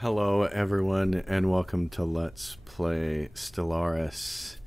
Hello, everyone, and welcome to Let's Play Stellaris,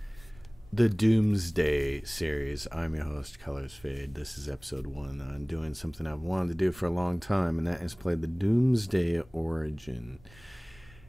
the Doomsday series. I'm your host, Colors Fade. This is episode one. I'm doing something I've wanted to do for a long time, and that is play the Doomsday Origin.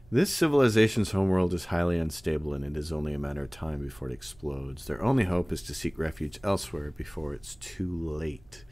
This civilization's homeworld is highly unstable, and it is only a matter of time before it explodes. Their only hope is to seek refuge elsewhere before it's too late.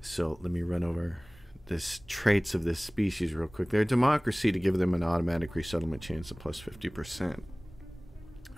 So let me run over this traits of this species real quick. Their democracy to give them an automatic resettlement chance of plus 50%.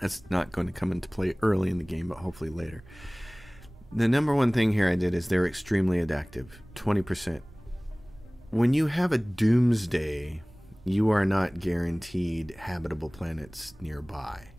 That's not going to come into play early in the game, but hopefully later. The number one thing here I did is they're extremely adaptive 20%. When you have a doomsday, you are not guaranteed habitable planets nearby.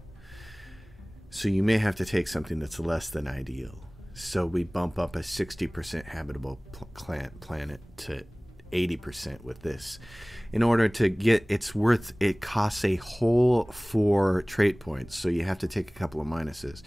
So you may have to take something that's less than ideal. So we bump up a 60% habitable planet to 80% with this. In order to get it's worth it costs a whole 4 trait points. So you have to take a couple of minuses.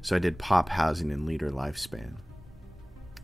So I did pop housing and leader lifespan.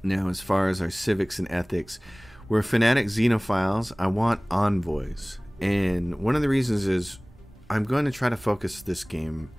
Now as far as our civics and ethics, we're fanatic xenophiles. I want envoys. And one of the reasons is I'm going to try to focus this game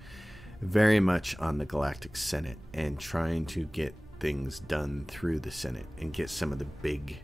very much on the Galactic Senate and trying to get things done through the Senate and get some of the big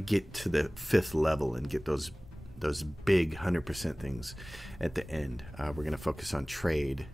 get to the fifth level and get those those big 100% things at the end. Uh, we're going to focus on trade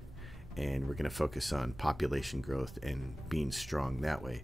and we're going to focus on population growth and being strong that way.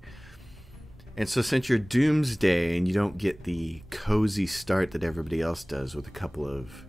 And so, since you're doomsday and you don't get the cozy start that everybody else does with a couple of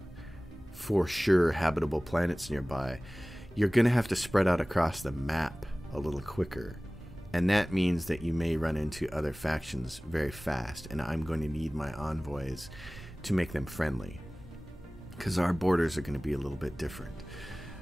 for sure habitable planets nearby, you're going to have to spread out across the map a little quicker and that means that you may run into other factions very fast and i'm going to need my envoys to make them friendly because our borders are going to be a little bit different.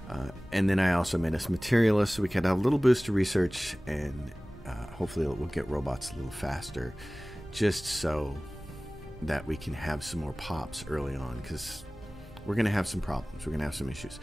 Uh, and then i also made us materialists so we can have a little boost to research and uh, hopefully we'll get robots a little faster just so that we can have some more pops early on because we're going to have some problems we're going to have some issues.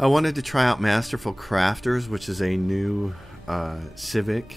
I wanted to try out masterful crafters which is a new uh, Civic.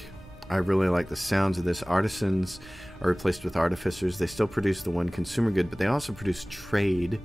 I really like the sounds of this. Artisans are replaced with artificers. They still produce the one consumer good, but they also produce trade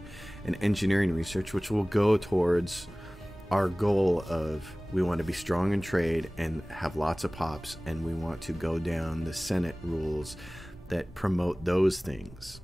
and engineering research, which will go towards our goal of we want to be strong in trade and have lots of pops, and we want to go down the Senate rules that promote those things.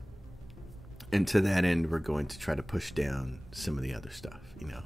And to that end, we're going to try to push down some of the other stuff, you know.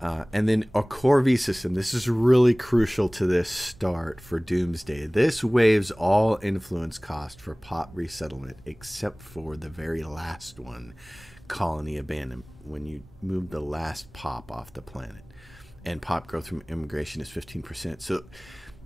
Uh, and then a Corvée system. This is really crucial to this start for Doomsday. This waives all influence cost for pop resettlement except for the very last one, colony abandonment, when you move the last pop off the planet. And pop growth from immigration is 15%. So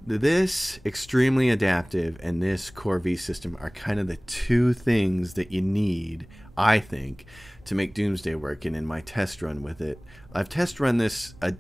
this extremely adaptive and this Corvée system are kind of the two things that you need, I think, to make Doomsday work. And in my test run with it, I've test run this. Uh,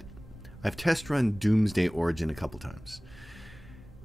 I've test run Doomsday Origin a couple times,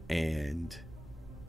and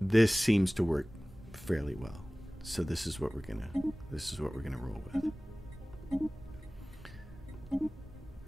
this seems to work fairly well. So this is what we're gonna. This is what we're gonna roll with.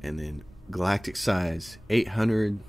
And then galactic size 800.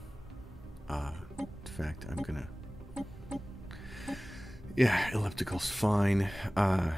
Uh, in fact, I'm gonna. Yeah, elliptical's fine. Uh,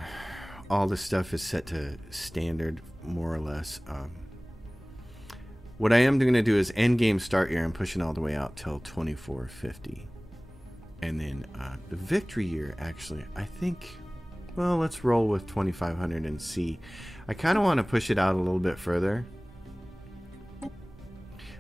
all this stuff is set to standard, more or less. Um, what I am going to do is end game start year. I'm pushing all the way out till 2450. And then uh, the victory year, actually, I think, well, let's roll with 2500 and see. I kind of want to push it out a little bit further.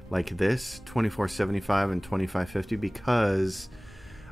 Like this, 2475 and 2550, because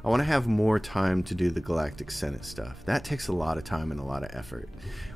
I want to have more time to do the Galactic Senate stuff. That takes a lot of time and a lot of effort.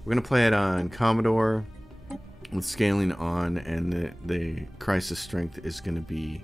We're going to play it on Commodore with scaling on, and the, the crisis strength is going to be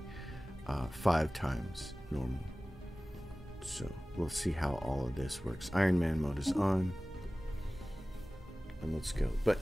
uh, five times normal. So we'll see how all of this works. Iron Man mode is on. And let's go. But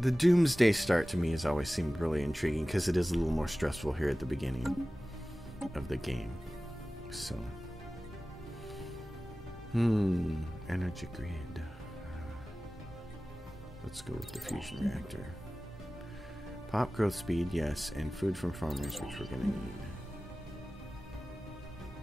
the Doomsday start to me has always seemed really intriguing because it is a little more stressful here at the beginning of the game. So. Hmm, energy grid. Let's go with the fusion reactor. Pop growth speed, yes, and food from farmers, which we're gonna need.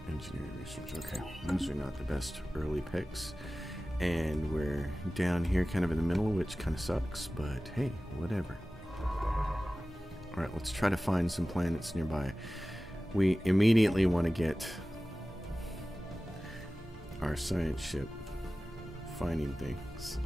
Engineering research, okay. Those are not the best early picks. And we're down here kind of in the middle, which kind of sucks, but hey, whatever. Alright, let's try to find some planets nearby. We immediately want to get our science ship finding things.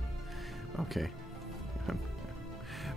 Okay. I'm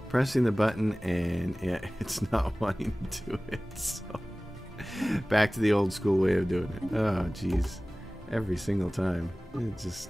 pressing the button and it's not wanting to do it. So back to the old school way of doing it. Oh, jeez. Every single time. It just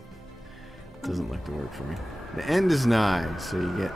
doesn't like to work for me. The end is nigh, so you get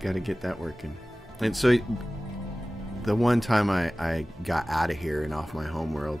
got to get that working. And so the one time I, I got out of here and off my home world,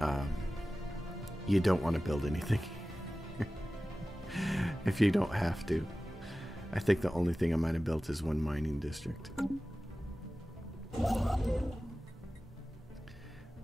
um, you don't want to build anything if you don't have to. I think the only thing I might have built is one mining district.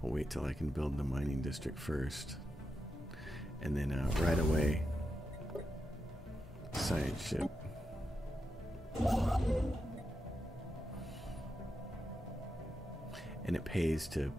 I'll wait till I can build the mining district first. And then uh, right away, science ship. And it pays to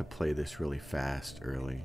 to play this really fast early.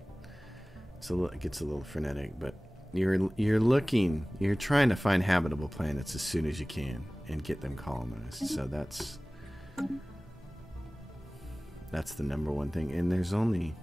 So it gets a little frenetic, but you're you're looking, you're trying to find habitable planets as soon as you can and get them colonized. So that's that's the number one thing. And there's only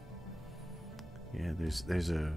yeah, there's there's a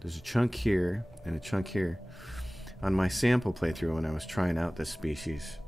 there's a chunk here and a chunk here. On my sample playthrough when I was trying out this species,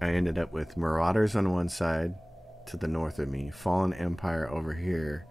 I ended up with marauders on one side to the north of me, fallen empire over here,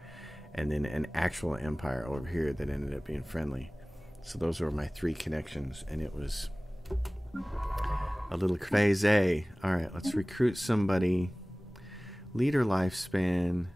and then an actual empire over here that ended up being friendly. So those were my three connections, and it was a little crazy. All right, let's recruit somebody. Leader lifespan.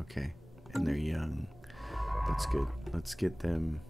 Okay, and they're young. That's good. Let's get them.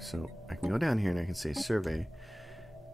So I can go down here and I can say survey.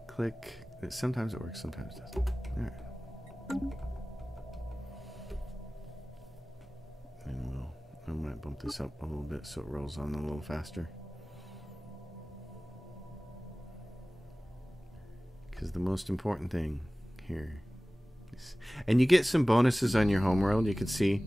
Click. Sometimes it works, sometimes it doesn't. All right. And we'll, I might bump this up a little bit so it rolls on a little faster. Because the most important thing here is, and you get some bonuses on your homeworld. You can see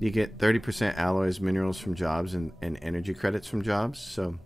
you get 30% alloys, minerals from jobs, and, and energy credits from jobs. So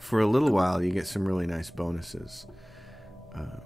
for a little while, you get some really nice bonuses. Um,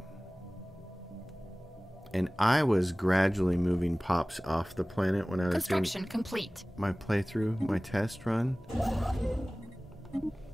and I was gradually moving pops off the planet when I was construction doing complete. My playthrough, my test run.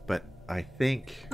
But I think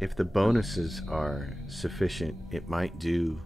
if the bonuses are sufficient, it might do.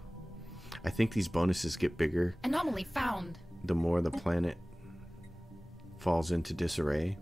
I think these bonuses get bigger. Anomaly found. The more the planet falls into disarray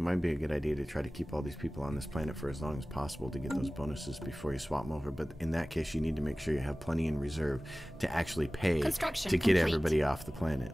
might be a good idea to try to keep all these people on this planet for as long as possible to get those bonuses before you swap them over. But in that case, you need to make sure you have plenty in reserve to actually pay to get complete. everybody off the planet.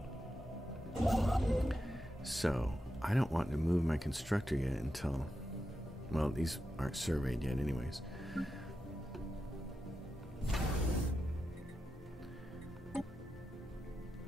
So, I don't want to move my constructor yet until... Well, these aren't surveyed yet anyways.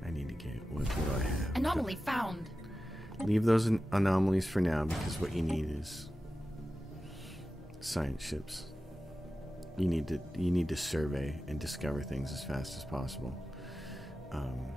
I need to get... What do I have? Anomaly found. Leave those anomalies for now because what you need is science ships. You need to you need to survey and discover things as fast as possible. Um,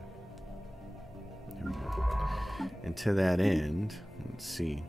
and to that end, let's see.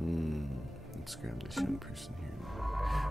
Mm, let's grab this young person here.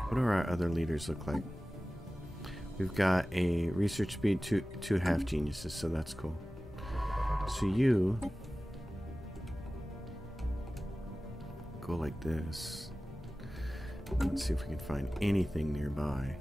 What do our other leaders look like? We've got a research speed two two half geniuses, so that's cool. So you go like this. Let's see if we can find anything nearby.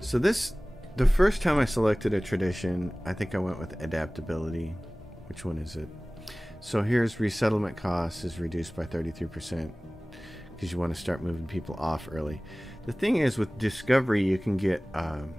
So this, the first time I selected a tradition, I think I went with adaptability. Which one is it? So here's resettlement costs is reduced by 33% because you want to start moving people off early. The thing is with discovery, you can get um,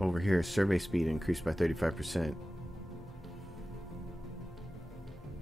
over here survey speed increased by 35%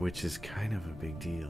which is kind of a big deal.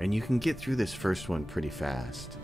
And you can get through this first one pretty fast.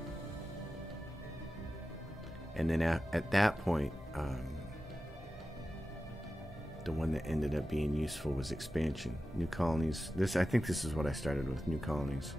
And then at, at that point, um, the one that ended up being useful was expansion. New colonies. This I think this is what I started with. New colonies.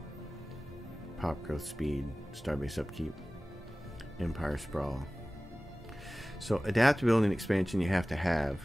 Pop growth speed. Starbase upkeep. Empire sprawl. So adaptability and expansion you have to have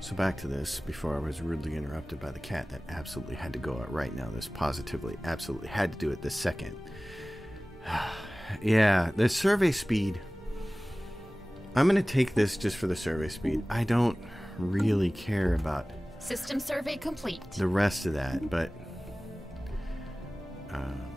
So back to this before I was rudely interrupted by the cat that absolutely had to go out right now. This positively, absolutely had to do it this second. yeah, the survey speed. I'm going to take this just for the survey speed. I don't really care about System survey complete. the rest of that, but. Um,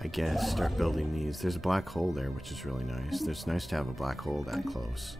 I guess start building these. There's a black hole there, which is really nice. It's nice to have a black hole that close.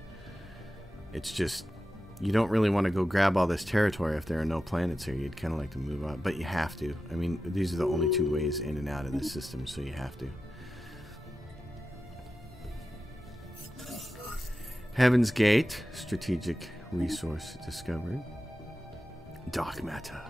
It's just you don't really want to go grab all this territory if there are no planets here. You'd kind of like to move on, but you have to. I mean, these are the only two ways in and out of this system, so you have to. Heaven's Gate, strategic resource discovered. Dark matter.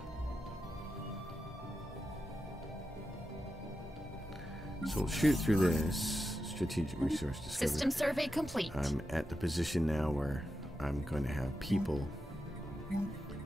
So we'll shoot through this strategic resource discovered. System survey complete. I'm at the position now where I'm going to have people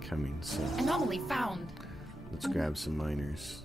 coming. So Anomaly found. let's grab some miners.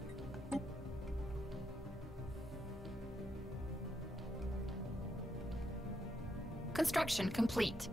Construction complete.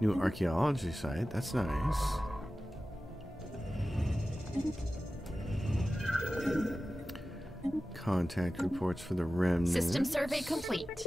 New archaeology site. That's nice. Contact reports for the remnants. System survey complete.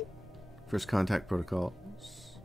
First contact protocols.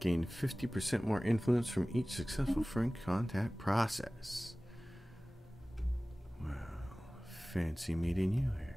Gain 50% more influence from each successful friend contact process. Well, fancy meeting you here.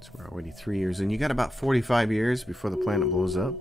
So we're already three years and You got about 45 years before the planet blows up.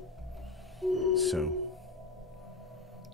So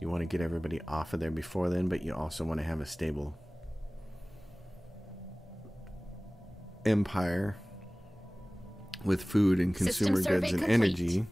you want to get everybody off of there before then, but you also want to have a stable empire with food and consumer goods and complete. energy,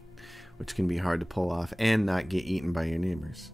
which can be hard to pull off and not get eaten by your neighbors.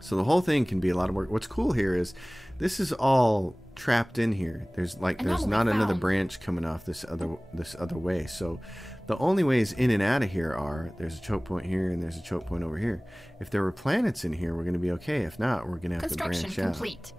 So the whole thing can be a lot of work. What's cool here is this is all trapped in here. There's like there's not another branch coming off this other this other way. So the only ways in and out of here are there's a choke point here and there's a choke point over here. If there were planets in here, we're going to be okay. If not, we're going to have to Construction branch out complete.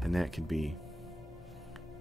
and that could be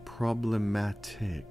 problematic.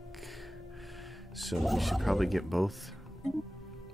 So we should probably get both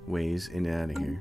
ways in and out of here.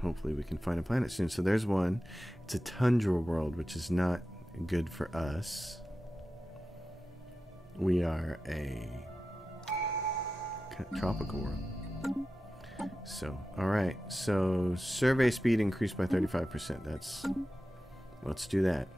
Hopefully we can find a planet soon. So there's one. It's a tundra world, which is not good for us. We are a world. So, all right. So survey speed increased by 35%. That's Let's do that.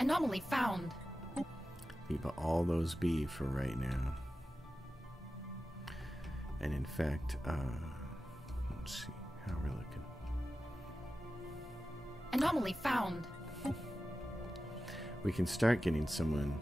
Anomaly found. Leave all those be for right now. And in fact, uh, let's see how we're looking. Anomaly found. We can start getting someone.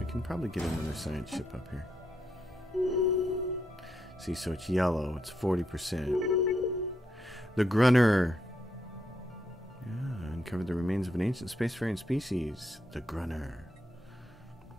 We can probably get another science ship up here. See, so it's yellow. It's 40%. The Grunner. Yeah, uncovered the remains of an ancient spacefaring species. The Grunner.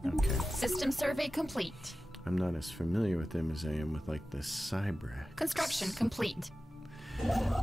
Okay. System survey complete. I'm not as familiar with them as I am with like the Cybrex. Construction complete.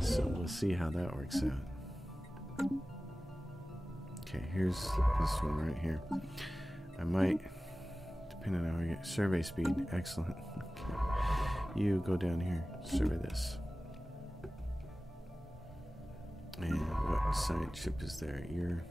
So we'll see how that works out. Okay, here's this one right here. I might, depending on how we get survey speed. Excellent. Okay. You go down here, survey this. And what science ship is there? You're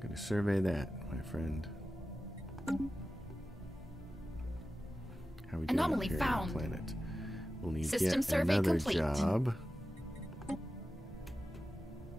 gonna survey that, my friend. How we doing Anomaly here on the found. planet? We'll need System yet survey another complete. job.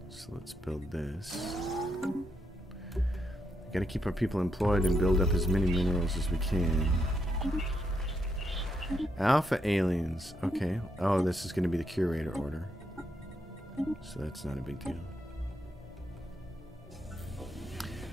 So let's build this. We gotta keep our people employed and build up as many minerals as we can. Alpha aliens. Okay. Oh, this is gonna be the curator order. So that's not a big deal.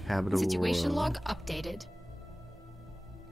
Habitable Situation world. log updated.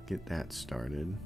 Get that started.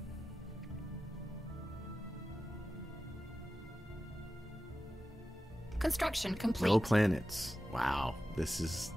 Construction complete. No planets. Wow. This is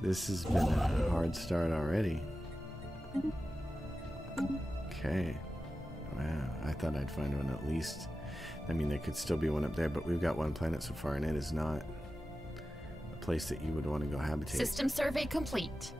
this has been a hard start already. Okay. Wow. I thought I'd find one at least. I mean, there could still be one up there, but we've got one planet so far, and it is not a place that you would want to go habitate. System survey complete.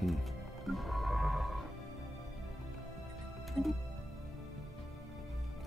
Hmm.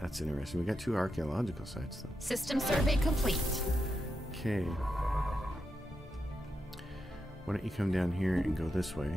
That's interesting. We got two archaeological sites, though. System survey complete. Okay. Why don't you come down here and go this way?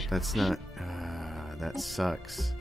Hope that's not. Ah, that sucks.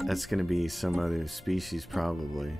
That's gonna be some other species, probably.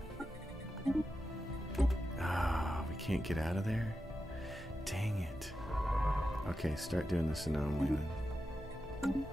Ah, we can't get out of there? Dang it. Okay, start doing this anomaly then.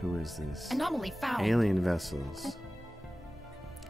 Who is this? Anomaly found. Alien vessels.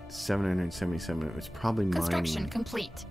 777. It was probably mining. Construction complete.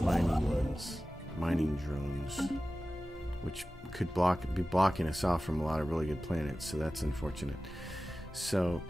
mining ones. Mining drones. Which could block be blocking us off from a lot of really good planets, so that's unfortunate. So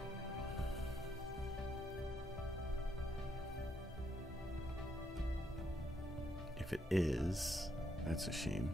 if it is, that's a shame.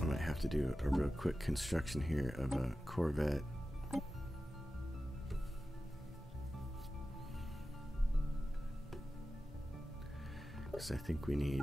I might have to do a real quick construction here of a Corvette. Because I think we need.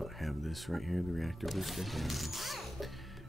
Don't have this right here, the reactor booster.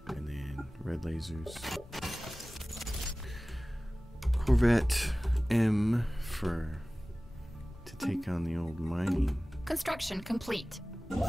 And then red lasers. Corvette M for to take on the old mining Construction complete. drone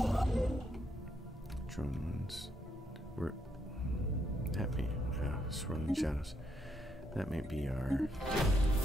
ones. We're that may uh, swirling shadows. That may be our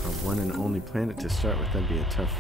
our one and only planet to start with. That'd be a tough.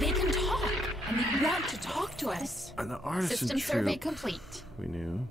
They can talk, and they want to talk to us. And the artisan System survey complete. We knew.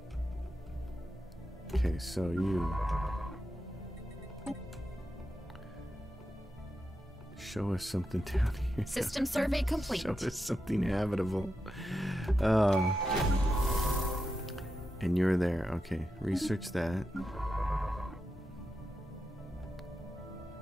Okay, so you show us something down here. System survey complete. Show us something habitable. Uh, and you're there. Okay, research that.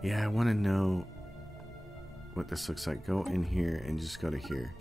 Yeah, I want to know what this looks like. Go in here and just go to here.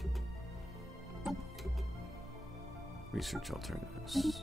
Research alternatives.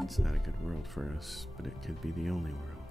It's not a good world for us, but it could be the only world.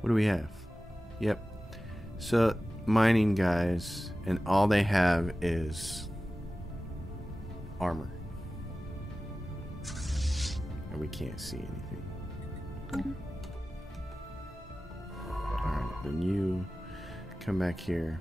What do we have? Yep. So, mining guys, and all they have is armor. And we can't see anything. Alright, then you come back here.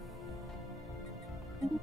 No,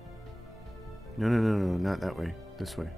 no, no, no, not that way. This way.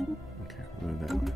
Okay, move that way.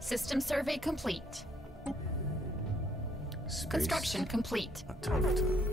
System survey complete. Space Construction complete. automaton.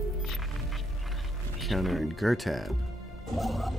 Counter and Gertab. Uh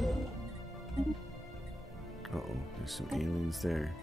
oh, there's some aliens there.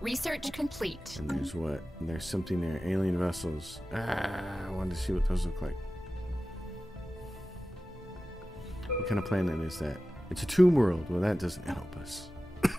Research complete. And there's what? There's something there. Alien vessels. Ah, I wanted to see what those look like. What kind of planet is that? It's a tomb world. Well, that doesn't help us.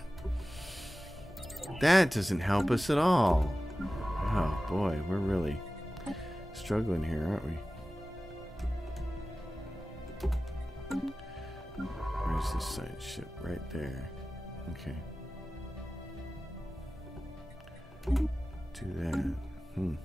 that doesn't help us at all. Oh boy, we're really struggling here, aren't we? Where's this side ship? Right there. Okay. Do that. Hmm.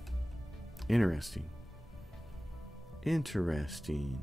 Interesting. Interesting.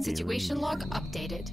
Situation log updated.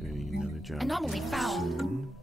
Gonna another job. Anomaly found. soon.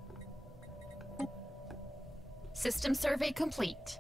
System survey complete.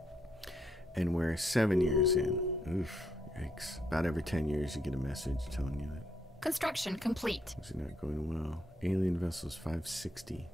And we're seven years in. Oof. Yikes. About every 10 years, you get a message telling you that Construction complete. things are not going well. Alien vessels 560.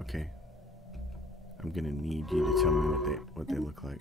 Okay. I'm gonna need you to tell me what they what they look like.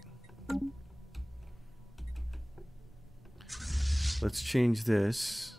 Let's change this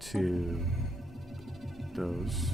to those.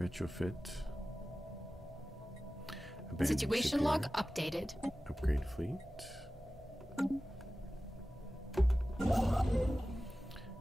Retrofit. Situation log updated. Upgrade fleet.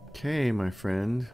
Okay, my friend.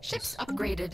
Ships upgraded.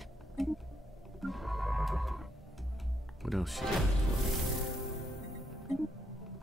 What else you got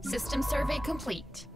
for System survey complete.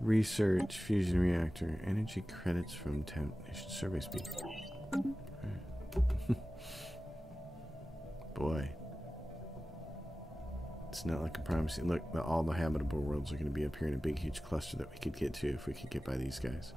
Research fusion reactor. Energy credits from nation survey speed. Boy. It's not like a promising. Look, all the habitable worlds are going to be up here in a big, huge cluster that we could get to if we could get by these guys.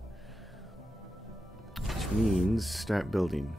Which means start building.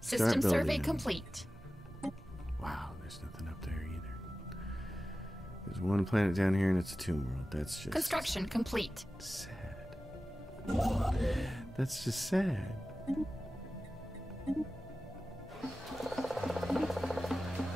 System survey building. complete. Wow, there's nothing up there either. There's one planet down here and it's a tomb world. That's just Construction complete. sad. That's just sad.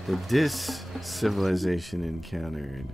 The Dis civilization encountered.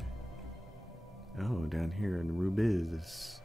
Oh, down here in Rubiz.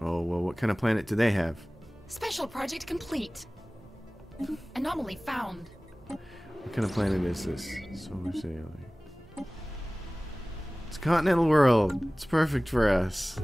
Oh, well, what kind of planet do they have? Special project complete. Anomaly found. What kind of planet is this? Solar sailing. It's a continental world. It's perfect for us.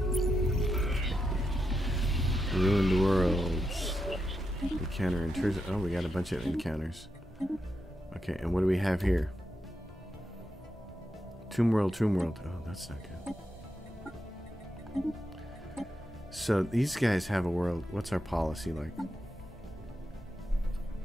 Ruined worlds. Encounter intrusion. Oh, we got a bunch of encounters. Okay, and what do we have here? Tomb world, tomb world. Oh, that's not good. So these guys have a world. What's our policy like?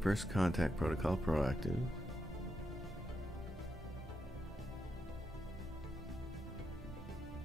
First contact protocol proactive.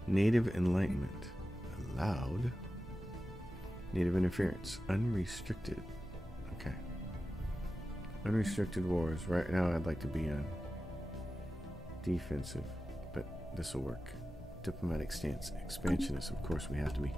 Native enlightenment allowed. Native interference unrestricted. Okay. Unrestricted wars. Right now, I'd like to be on defensive, this will work. Diplomatic stance. Expansionist, of course, we have to be.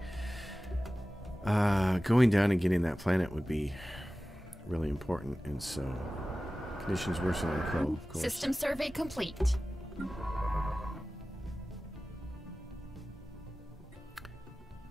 Uh, going down and getting that planet would be really important, and so conditions worsen on Crow, of course. System survey complete.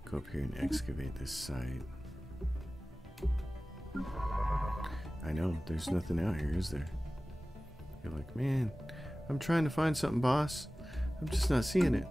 Go up here and excavate this site. I know, there's nothing out here, is there? You're like, man, I'm trying to find something, boss. I'm just not seeing it.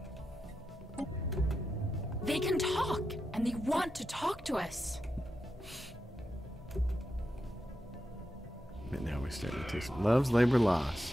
They can talk, and they want to talk to us. And now we're starting to taste love's labor lost.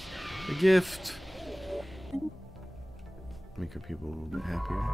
A gift. Make our people a little bit happier.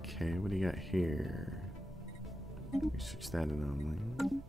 Okay, what do you got here? Research that anomaly.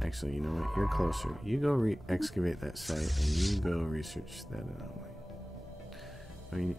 Actually, you know what? You're closer. You go re excavate that site, and you go research that anomaly. Oh, you,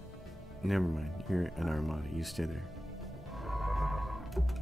never mind. You're an armada. You stay there.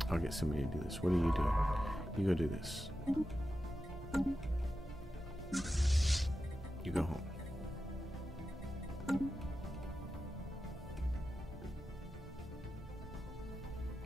I'll get somebody to do this. What are you doing? You go do this. You go home.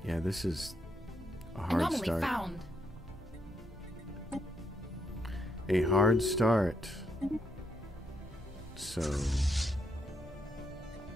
Yeah, this is a hard Anomaly start. found. A hard start. So,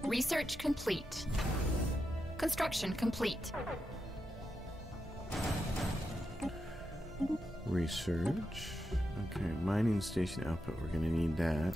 Research complete. Construction complete. research. Okay, mining station output. We're gonna need that.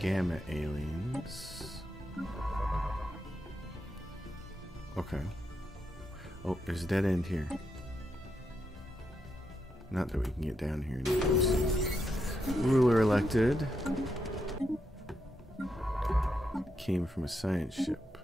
Gamma aliens. Okay. Oh, there's a dead end here. Not that we can get down here. Ruler elected. Came from a science ship.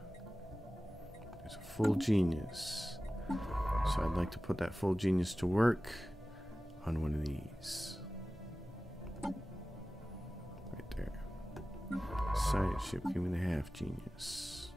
There's a full genius. So I'd like to put that full genius to work on one of these. Right there. Science ship, give me the half genius.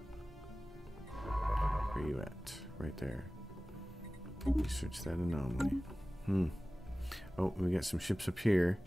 Where you at? Right there. Research that anomaly. Hmm. Oh, we got some ships up here.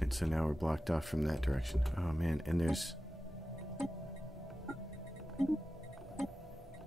And so now we're blocked off from that direction. Oh man, and there's and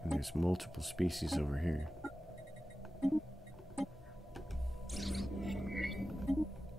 there's multiple species over here.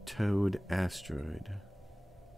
Toad asteroid.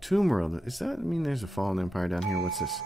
Tomb World. Is that I mean there's a Fallen Empire down here? What's this?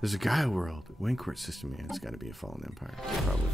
There's a Gaia World. Winkworth system. Yeah, it's got to be a Fallen Empire. Probably.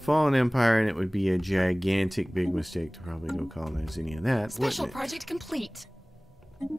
Fallen Empire, and it would be a gigantic big mistake to probably go colonize any of that. Special project complete. Okay.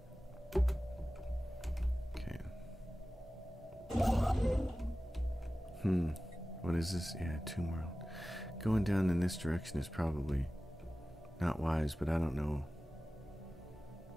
Hmm. What is this? Yeah, Tomb World. Going down in this direction is probably not wise, but I don't know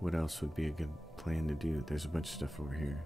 what else would be a good plan to do. There's a bunch of stuff over here.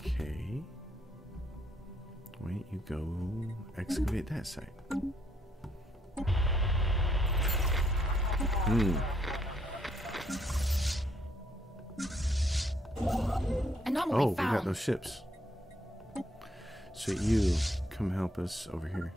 Okay. Why don't you go excavate that site? Hmm. Anomaly Oh, we got those ships. So you come help us over here.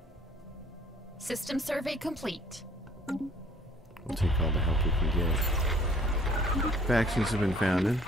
System survey complete. We'll take all the help we can get. Factions have been founded.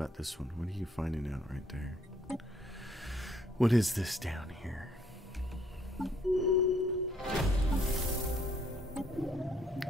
About this one? What are you finding out right there? What is this down here?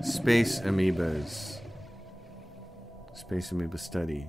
Space amoebas. Space amoeba study.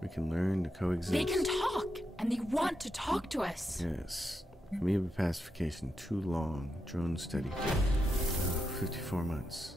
We can learn to coexist. They can talk, and they want to talk to us. Yes. Amoeba pacification, too long. Drone study. Oh, 54 months.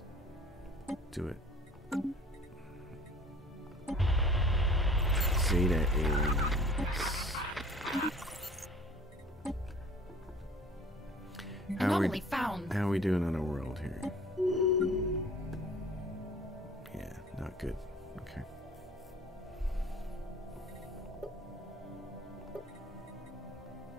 Do it. Zeta aliens. How are, Anomaly we, found. how are we doing on our world here? Yeah, not good. Okay.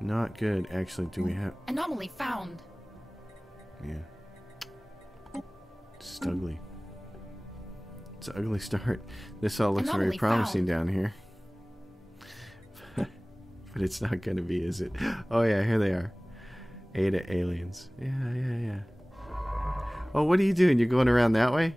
Not good. Actually, do we have... Anomaly found. Yeah. Just ugly. It's an ugly start. This all looks very promising found. down here. but it's not going to be, is it? Oh, yeah, here they are. Eta aliens. Yeah, yeah, yeah. Oh, what are you doing? You're going around that way?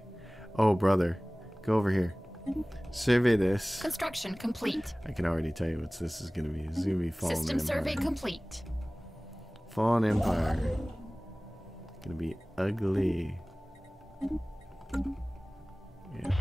Oh, brother. Go over here. Survey this. Construction complete. I can already tell you what this is going to be. It's going to be Fallen System survey complete. Fallen Empire. Gonna be ugly. Yeah.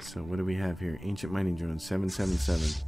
So what do we have here? Ancient mining drone 777.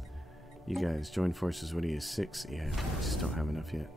You guys join forces. What are you? Six? Yeah, we just don't have enough yet.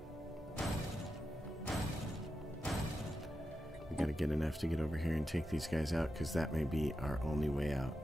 We gotta get enough to get over here and take these guys out because that may be our only way out.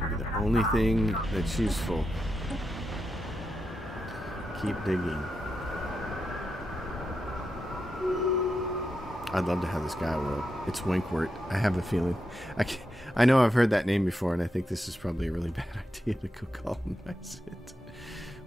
Maybe the only thing that's useful. Keep digging. I'd love to have this guy world. It's Winkwort. I have a feeling. I I know I've heard that name before, and I think this is probably a really bad idea to go colonize it.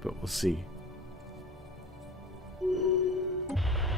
But we'll see.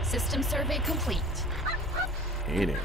System survey complete. It is.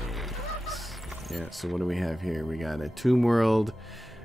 Yeah, so what do we have here? We got a Tomb World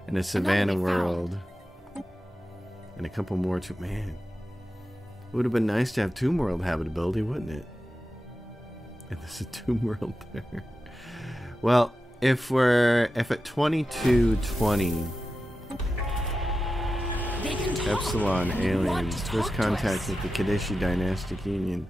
and a Savannah World. And a couple more to man. It would have been nice to have Tomb World habitability, wouldn't it? And there's a Tomb World there. Well, if we're if at 2220 They can talk. Epsilon and they want aliens first contact with the Kadeshi dynastic union.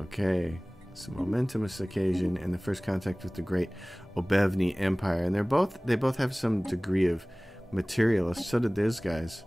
Okay, it's a momentous occasion and the first contact with the great Obevni Empire, and they're both they both have some degree of materialist. So did those guys.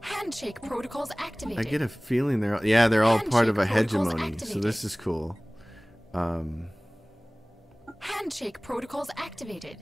Handshake protocols activated. I get a feeling they're all, yeah they're all part of a hegemony. So this is cool. Um, Handshake protocols activated.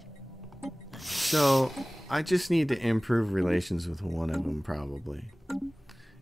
so I just need to improve relations with one of them probably.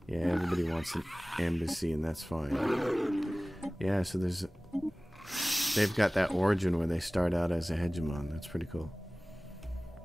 Yeah, everybody wants an embassy, and that's fine. Yeah, so there's they've got that origin where they start out as a hegemon. That's pretty cool.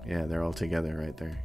Yeah, they're all together right there.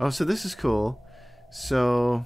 Oh, so this is cool. So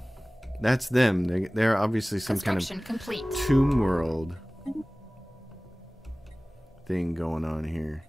that's them. They, they're obviously some kind of complete. tomb world thing going on here.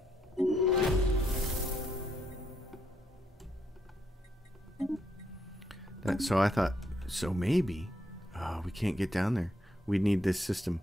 That, so I thought, so maybe, oh, we can't get down there. We need this system,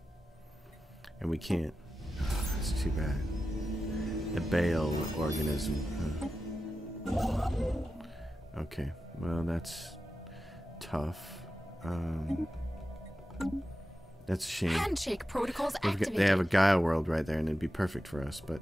and we can't. Oh, that's too bad. The Baol organism. huh. Okay, well that's tough. Um, that's a shame. Handshake protocols activated. they have a Gaia world right there, and it'd be perfect for us. But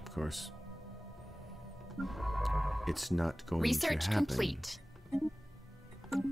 of course, it's not going Research to happen. Research complete.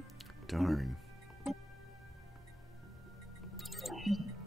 Darn.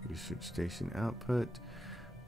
Research station output,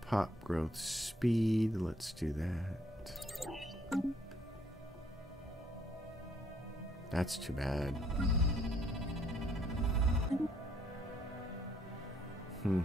pop growth speed. Let's do that. That's too bad. Hmm.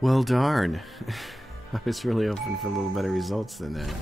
Well, darn. I was really hoping for a little better results than that.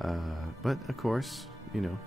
Uh, but of course, you know.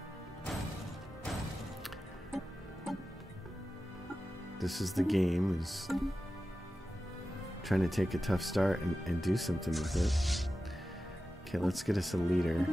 This is the game, is trying to take a tough start and, and do something with it. Okay, let's get us a leader.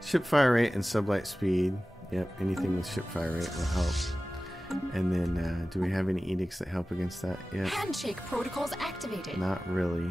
Ship fire rate and sublight speed. Yep, anything with ship fire rate will help. And then, uh, do we have any edicts that help against that yet? Handshake protocols activated. Not really.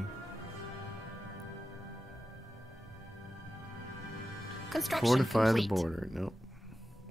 Construction Fortify complete. the border. Nope.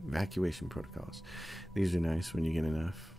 Evacuation protocols. These are nice when you get enough.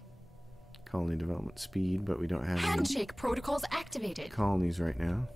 Colony development speed, but we don't have any Handshake protocols activated. colonies right now.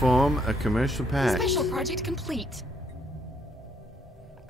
Form a commercial pact. Special project complete.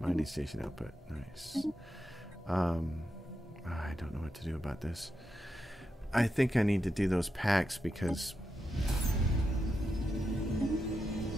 Mining station output. Nice. Um, I don't know what to do about this. I think I need to do those packs because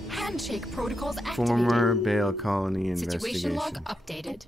Handshake protocols activated. former Baol colony investigation. Situation log updated.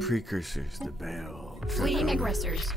Precursors, the Baol. Fleeing aggressors.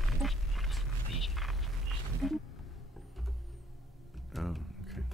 Oh, okay.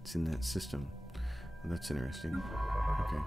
It's in that system. Well, that's interesting. Okay.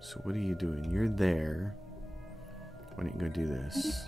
So what are you doing? You're there. Why don't you go do this?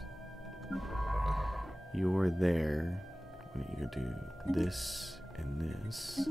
You're there. Why don't you go do this and this?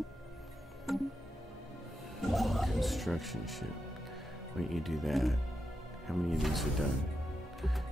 Construction ship. Why don't you do that? How many of these are done?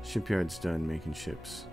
Shipyard's done making ships.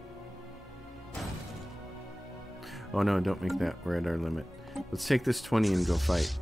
Oh no, don't make that. We're at our limit. Let's take this 20 and go fight.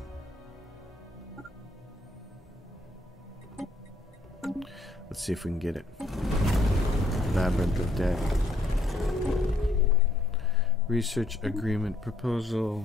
Let's see if we can get it. Labyrinth of Death. Research agreement proposal.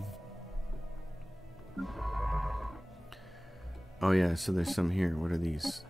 Oh yeah, so there's some here. What are these?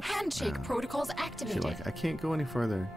Handshake Wow. protocols activated. like, I can't go any further.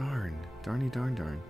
Darn. Darny darn darn.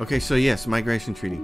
Okay, so yes, migration treaty.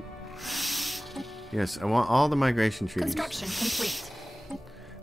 Yes, I want all the migration treaties. Construction complete.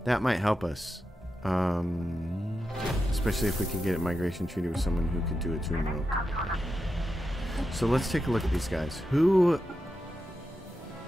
That might help us. Um, especially if we can get a migration treaty with someone who could do a tomb world. So let's take a look at these guys. Who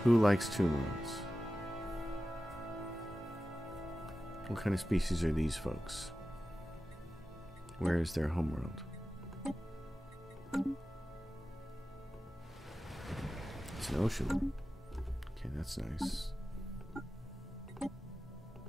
who likes tomb worlds? What kind of species are these folks? Where is their homeworld? It's an ocean. Okay, that's nice.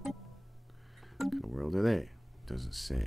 What kind of world are they? Doesn't say.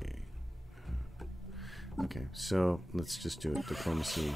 Okay, so let's just do it. Diplomacy.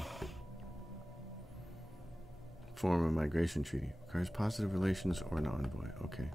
Form a migration treaty. Requires positive relations or an envoy. Okay.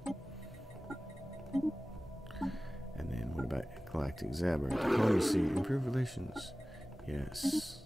And then what about Galactic Zabber? Diplomacy. Improve relations. Yes.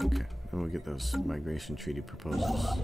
Okay. And we'll get those migration treaty proposals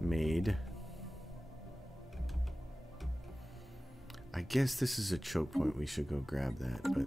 made. I guess this is a choke point. We should go grab that, but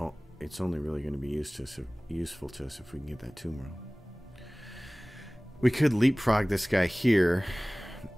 oh, it's only really going to be used to us, useful to us if we can get that world. We could leapfrog this guy here.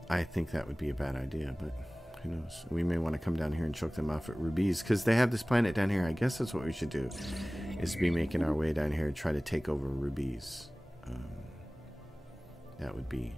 I think that would be a bad idea, but who knows? We may want to come down here and choke them off at Rubies because they have this planet down here. I guess that's what we should do, is be making our way down here and try to take over Rubies. Um, that would be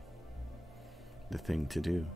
the thing to do.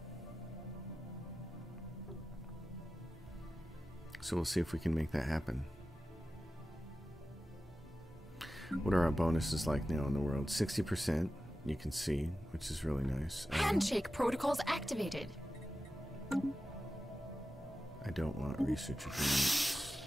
So we'll see if we can make that happen. What are our bonuses like now in the world? 60%, you can see, which is really nice. Um, Handshake protocols activated. I don't want research agreements.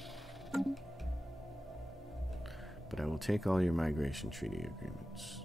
But I will take all your migration treaty agreements.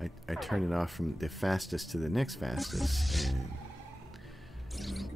I, I turn it off from the fastest to the next fastest and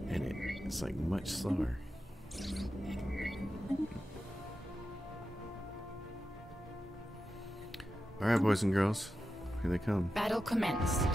and it, it's like much slower. Alright boys and girls, here they come. Battle commenced.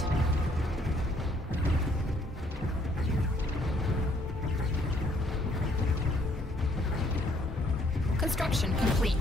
Construction complete.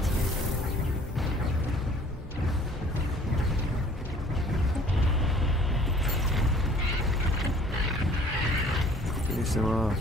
Finish them off.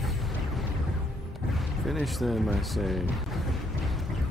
Finish them, I say.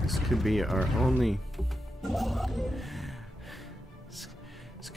This could be our only.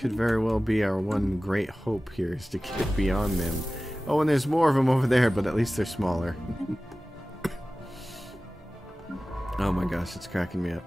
Could very well be our one great hope here is to get beyond them. Oh, and there's more of them over there, but at least they're smaller. oh my gosh, it's cracking me up.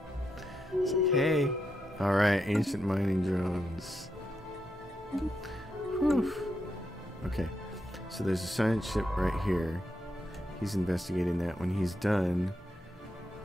It's like, hey. Alright, ancient mining drones. Whew. Okay. So there's a science ship right here. He's investigating that. When he's done,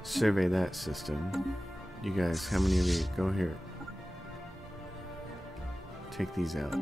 survey that system. You guys, how many of you go here? Take these out.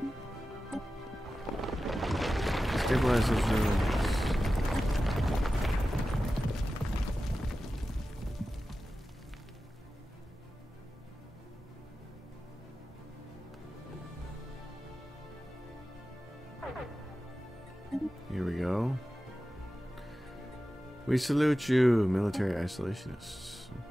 Stabilize those drones. Here we go. We salute you, military isolationists.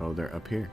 Oh, they're up here.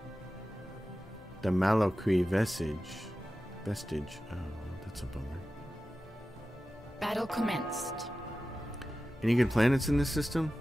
The Maloqui vestige. Vestige. Oh, that's a bummer. Battle commenced. Any good planets in this system?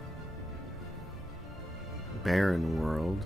Barren world.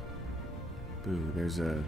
Boo, there's a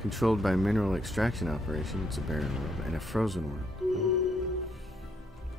controlled by mineral extraction operation. It's a barren world. And a frozen world.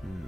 Hmm.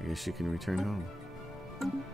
I guess you can return home.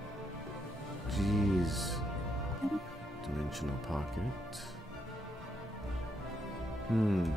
Jeez. Dimensional pocket. Hmm.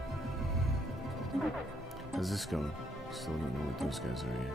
How's this going? Still don't know what those guys are yet.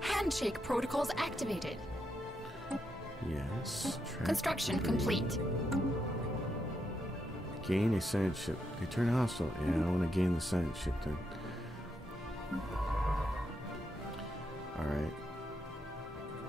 Handshake protocols activated. Yes. Construction complete. Gain a science ship. They turn hostile. Yeah, I want to gain the science ship then. Alright.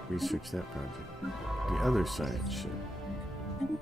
Research that project. The other science ship.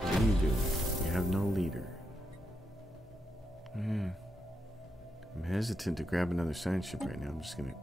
What are you doing? You have no leader. Hmm. I'm hesitant to grab another science ship right now. I'm just gonna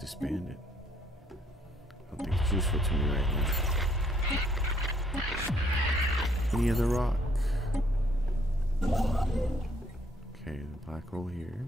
disband it. I don't think it's useful to me right now. Any other rock? Okay, the black hole here.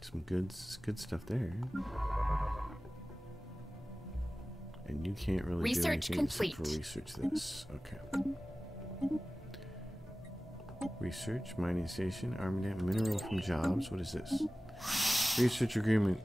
Some good, good stuff there. And you can't really Research do anything complete. research this. Okay. Research, mining station, army dam, mineral from jobs. What is this? Research agreement.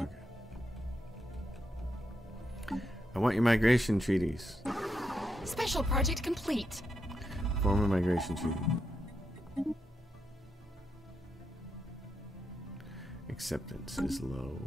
Okay. I want your migration treaties. Special project complete. Form a migration treaty. Acceptance is low.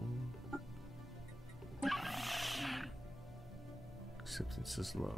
Acceptance is low.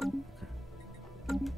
Okay.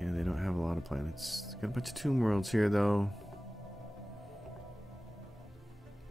Yeah, they don't have a lot of planets. Got a bunch of tomb worlds here, though.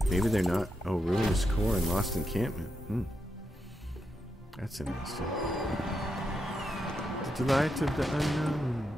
Maybe they're not. Oh, ruinous core and lost encampment. Hmm. That's interesting. The delight of the unknown.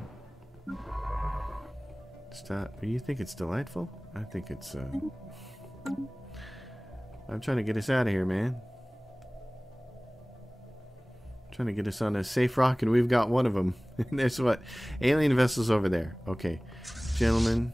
Stop. You think it's delightful? I think it's, uh... I'm trying to get us out of here, man. Trying to get us on a safe rock, and we've got one of them. And there's what? Alien vessels over there. Okay. Gentlemen,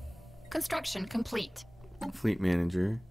Construction complete. fleet manager.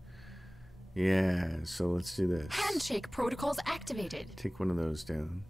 Yeah, so let's do this. Handshake protocols activated. Take one of those down.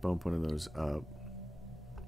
Bump one of those up.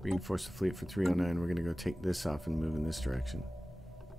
Reinforce the fleet for 309. We're going to go take this off and move in this direction.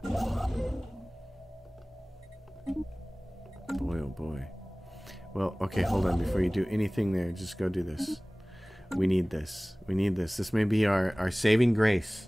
Boy, oh boy. Well, okay, hold on. Before you do anything there, just go do this. We need this. We need this. This may be our, our saving grace.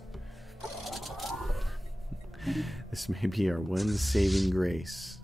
This may be our one saving grace.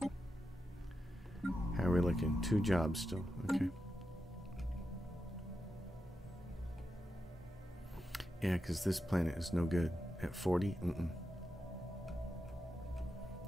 How are we looking? Two jobs still. Okay. Yeah, because this planet is no good. At 40? Mm-mm.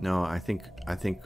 No, I think I think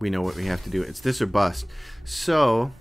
we know what we have to do. It's this or bust. So,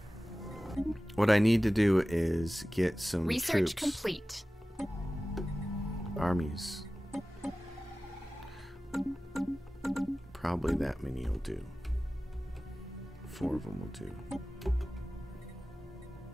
what I need to do is get some Research troops, complete. armies. Probably that many will do. Four of them will do.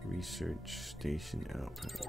Research station output.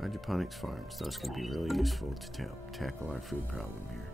Hydroponics farms. Those can be really useful to ta- tackle our food problem here.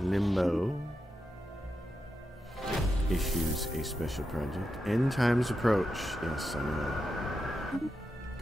Limbo issues a special project. End times approach. Yes, I know.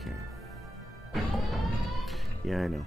Okay. Yeah, I know.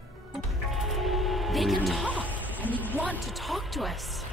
They can talk, and they want to talk to us.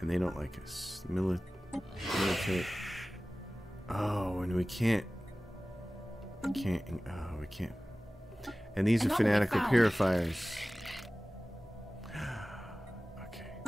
And they don't like us. Mili- military. Oh, and we can't. We can't. Oh, we can't. And these are And fanatical purifiers.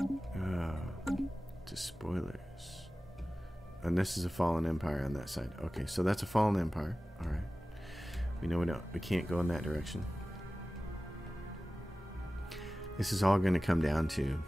Uh, just spoilers. And this is a fallen empire on that side. Okay, so that's a fallen empire. All right. We know we don't. We can't go in that direction. This is all going to come down to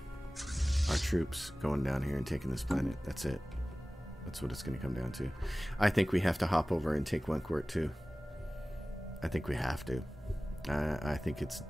our troops going down here and taking this planet. That's it. That's what it's going to come down to. I think we have to hop over and take Wentworth too. I think we have to. I I think it's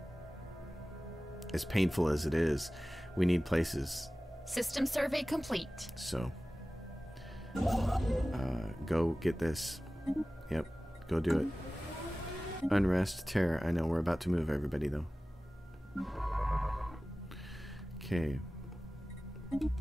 as painful as it is. We need places. System survey complete. So uh, go get this. Yep, go do it. Unrest, terror. I know we're about to move everybody though. Okay.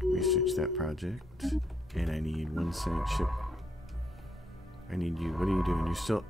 Research that project. And I need one site ship. I need you. What are you doing? You're still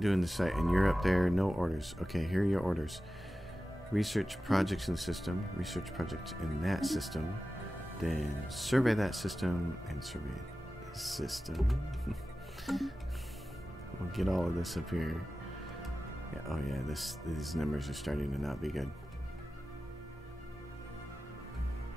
doing the site and you're up there. No orders. Okay, here are your orders. Research projects in the system. Research projects in that system. Then survey that system and survey the system. we'll get all of this up here. Yeah, oh yeah, this these numbers are starting to not be good.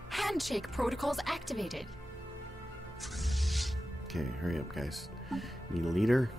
Handshake protocols activated. Okay, hurry up, guys. Need a leader.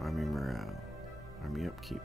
Army morale. Army upkeep.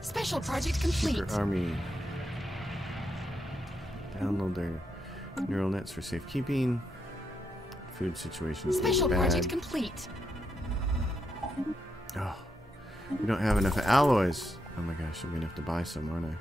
Special project complete. Secret army. Download their neural nets for safekeeping. Food situation is really Special bad. project complete. Oh, we don't have enough alloys. Oh my gosh, I'm gonna have to buy some, aren't I?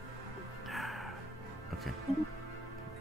Okay,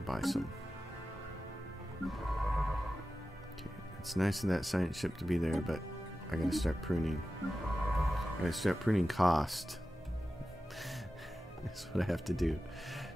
buy some. Okay, it's nice of that science ship to be there, but I gotta start pruning. I gotta start pruning cost. That's what I have to do.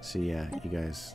So yeah, you guys.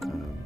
Um,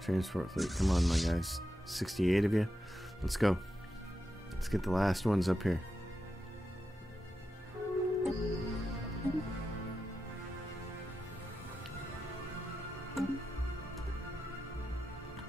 Transport fleet. Come on, my guys. 68 of you. Let's go. Let's get the last ones up here.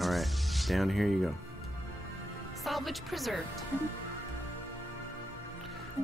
Alright, down here you go. Salvage preserved.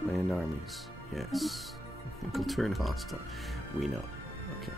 Land armies. Yes. will turn hostile. We know. Okay.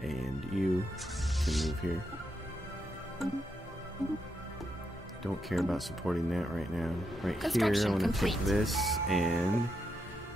And you can move here. Don't care about supporting that right now. Right here, I want to take this and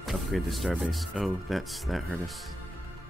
upgrade the starbase. Oh, that's that hurt us.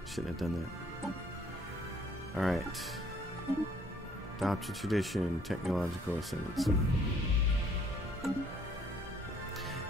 Shouldn't have done that. All right. Adopt a tradition, technological ascendancy.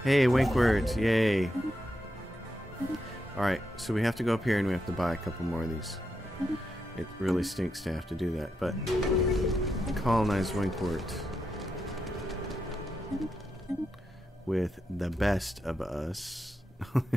Hey, Winkwort, yay. Alright, so we have to go up here and we have to buy a couple more of these. It really stinks to have to do that, but colonize Winkwort with the best of us.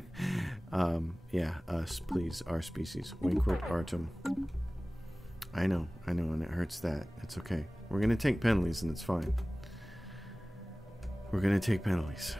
um, yeah, us, please, our species. Winkwort Artem. I know, I know, and it hurts that. It's okay. We're gonna take penalties, and it's fine. We're gonna take penalties.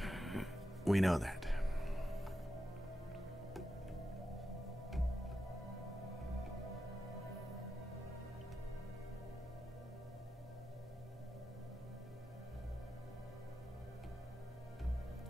We know that.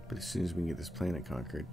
But as soon as we get this planet conquered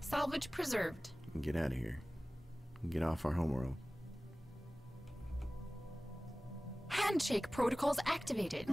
Salvage preserved. and get out of here, and get off our homeworld. Handshake protocols activated.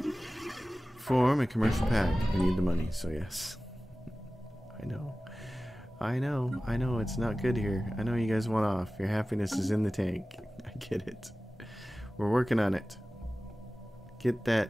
Form a commercial pack. We need the money, so yes. I know. I know. I know it's not good here. I know you guys want off. Your happiness is in the tank. I get it. We're working on it. Get that.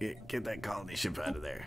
Get, get that colony ship out of there.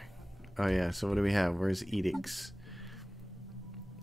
Oh, yeah. So, what do we have? Where's edicts?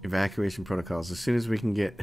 Evacuation protocols. As soon as we can get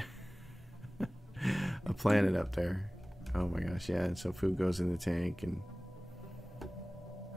a planet up there. Oh my gosh, yeah. And so food goes in the tank, and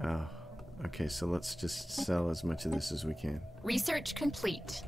oh, okay. So let's just sell as much of this as we can. Research complete.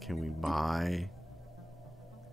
Can we buy?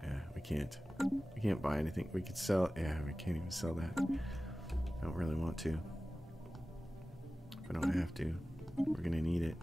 Yeah, we can't. We can't buy anything. We could sell. Yeah, we can't even sell that. I don't really want to. I don't have to. We're gonna need it.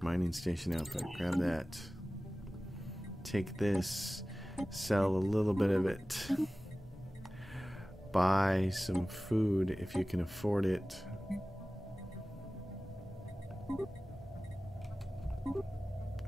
Mining station output. Grab that. Take this. Sell a little bit of it. Buy some food if you can afford it.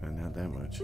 And not that much.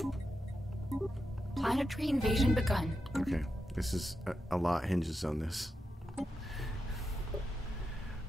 Planetary invasion begun. Okay, this is a, a lot hinges on this.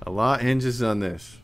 A lot hinges on this.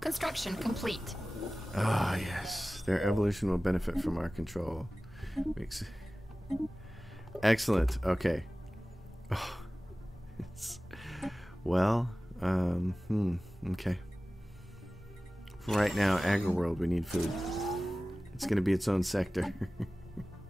Construction complete. Ah, yes. Their evolution will benefit from our control. Makes excellent. Okay. Oh, it's, well, um, hmm. Okay. For right now, Agri-World, we need food. It's going to be its own sector.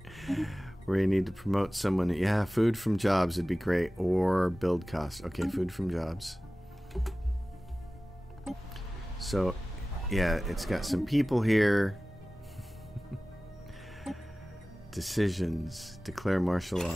we need to promote someone. Yeah, food from jobs would be great. Or build cost. Okay, food from jobs. So, yeah, it's got some people here. Decisions. Declare martial law.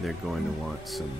They're going to want some.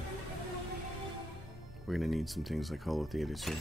We're going to need some things like holo theaters here.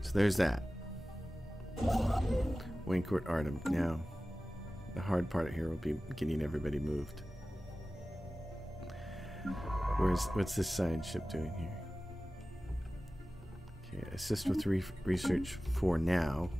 So there's that. Winkwort Artem. Now, the hard part here will be getting everybody moved. Where's what's this science ship doing here? Okay, assist with re- research for now.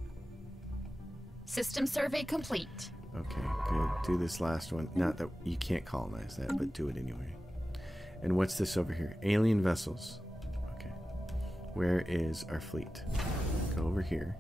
System survey complete. Okay, good. Do this last one. Not that you can't colonize that, but do it anyway. And what's this over here? Alien vessels. Okay. Where is our fleet? Go over here.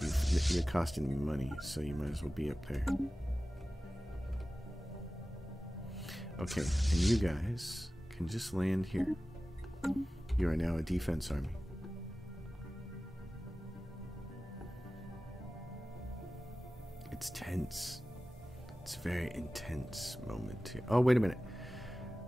You- You're costing me money, so you might as well be up there. Okay, and you guys can just land here. You are now a defense army. It's tense. It's a very intense moment here. Oh, wait a minute.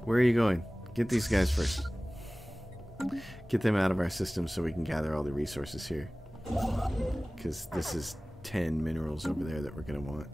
Where are you going? Get these guys first. Get them out of our system so we can gather all the resources here. Because this is 10 minerals over there that we're going to want.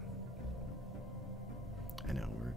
I know, we're,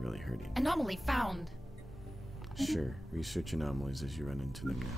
really hurting. Anomaly found. Sure, research anomalies as you run into them now.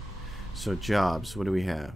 So, jobs, what do we have?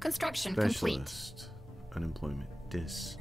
Construction complete. Unemployment. Dis.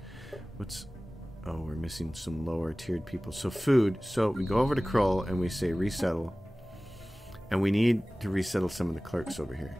What's. Oh, we're missing some lower tiered people. So, food. So, we go over to Kroll and we say resettle. And we need to resettle some of the clerks over here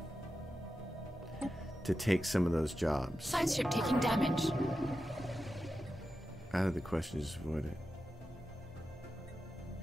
to take some of those jobs. Science ship taking damage. Out of the question is what it.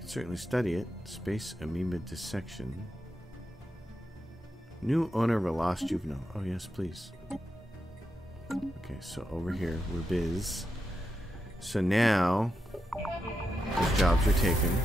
Could certainly study it. Space amoeba dissection. New owner of a lost juvenile. Oh yes, please. Okay, so over here we're biz. So now those jobs are taken.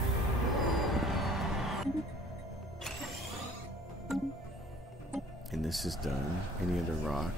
And this is done. Any other rock.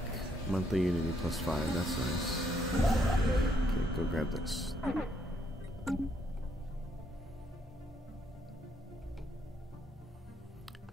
Monthly unity plus five. That's nice. Okay, go grab this.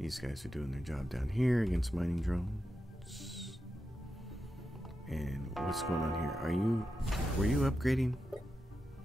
These guys are doing their job down here against mining drones. And what's going on here? Are you, were you upgrading? Oh,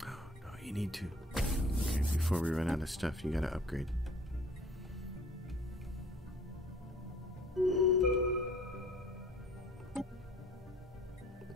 no, you need to. Okay, before we run out of stuff, you gotta upgrade.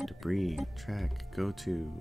Debris, track, go to.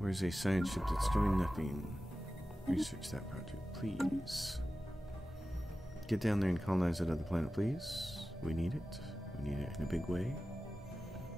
Where's a science ship that's doing nothing? Research that project, please. Get down there and colonize that other planet, please. We need it. We need it in a big way.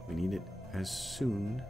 We need it as soon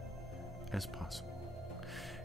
as possible.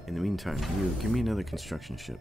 In the meantime, you give me another construction ship.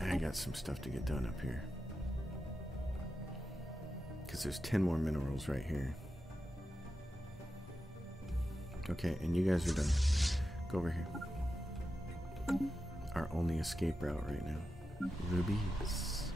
I got some stuff to get done up here. Because there's 10 more minerals right here. Okay, and you guys are done. Go over here. Our only escape route right now. Rubies.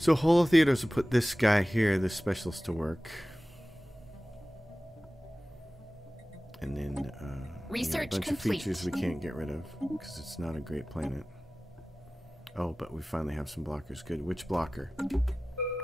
So Holo Theaters will put this guy here, this specialist, to work. And then uh, know, a Research bunch complete. of features we can't get rid of because it's not a great planet. Oh, but we finally have some blockers. Good. Which blocker?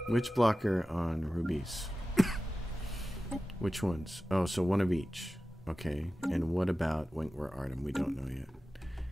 Which blocker on rubies? Which ones? Oh, so one of each. Okay. And what about Winkwort Artem? We don't know yet.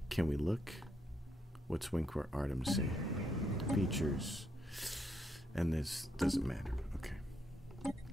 Can we look? What's Winkwort Artem say? Features. And this doesn't matter. Okay.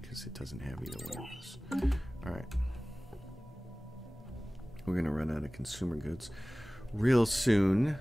Because it doesn't have either one of those. Alright. We're going to run out of consumer goods real soon.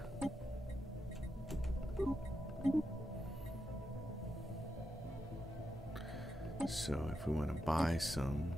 So if we want to buy some,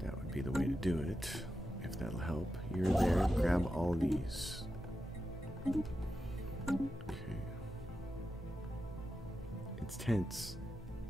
that would be the way to do it. If that'll help. You're there. Grab all these. Okay. It's tense.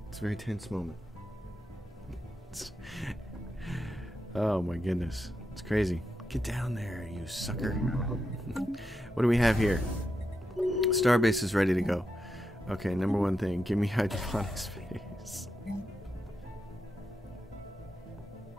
It's a very tense moment. It's- oh my goodness. It's crazy. Get down there, you sucker. what do we have here? Starbase is ready to go. Okay, number one thing, give me hydroponic space.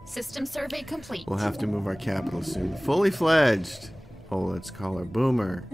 System survey complete. We'll have to move our capital soon. Fully fledged. Oh, let's call her Boomer.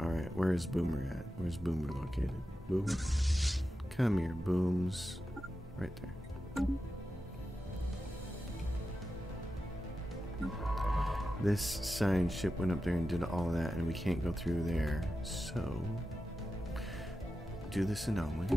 Alright, where is Boomer at? Where's Boomer located? Boomer? Come here, Booms. Right there. This science ship went up there and did all that, and we can't go through there. So, do this anomaly.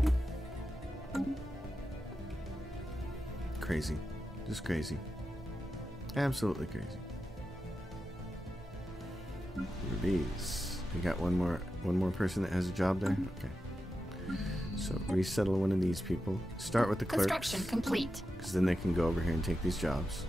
Crazy. Just crazy. Absolutely crazy. Rubies. We got one more one more person that has a job there? Mm-hmm. Okay. So resettle one of these people. Start with the clerks. Construction complete. Because then they can go over here and take these jobs.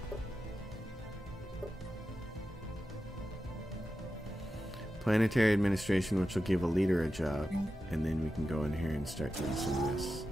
Planetary administration, which will give a leader a job, mm-hmm. and then we can go in here and start doing some of this.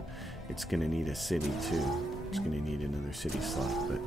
It's gonna need a city too. It's gonna need another city slot, but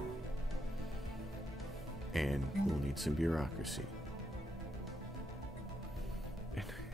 and we'll mm-hmm. need some bureaucracy.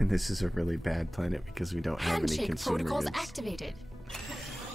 And this is a really bad planet because we don't have any Handshake consumer protocols goods. activated.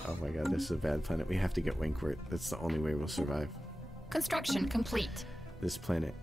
Oh my god, this is a bad planet. We have to get Winkwort. That's the only way we'll survive. Construction complete. This planet.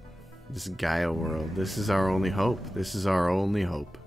This Gaia world. This is our only hope. This is our only hope.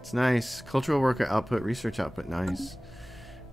It's nice. Cultural worker output, research output, nice.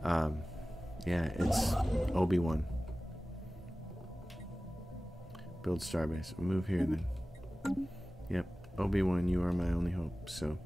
Um, yeah, it's Obi-Wan. Build starbase. Move here then. Obi-Wan, you are my only hope. So,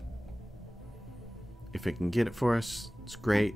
if it can get it for us, it's great.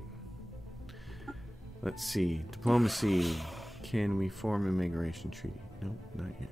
Let's see. Diplomacy. Can we form a migration treaty? Nope, not yet.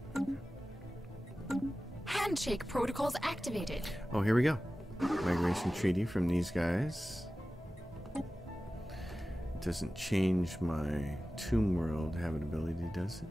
Handshake protocols activated. Oh, here we go. Migration treaty from these guys. It doesn't change my tomb world habitability, does it?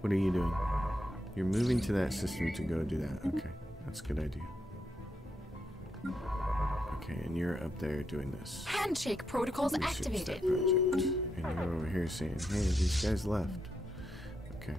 What are you doing? You're moving to that system to go do that. Okay, that's a good idea. Okay, and you're up there doing this. Handshake protocols Research activated. And you're over here saying, hey, these guys left. Okay.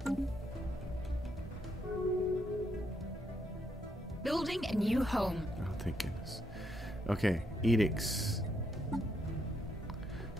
Building a new home. Oh, thank goodness. Okay, edicts.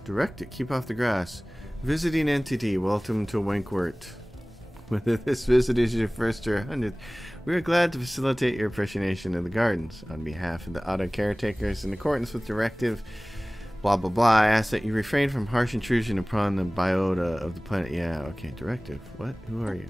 Direct it. Keep off the grass. Visiting entity. Welcome to Wankwort. Whether this visit is your first or hundredth, we are glad to facilitate your appreciation of the gardens. On behalf of the auto caretakers, in accordance with directive blah blah blah, I ask that you refrain from harsh intrusion upon the biota of the planet. Yeah, okay, directive. What? Who are you?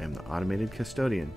I am the automated custodian.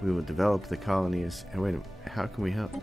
We will develop the colonies. And wait, how can we help?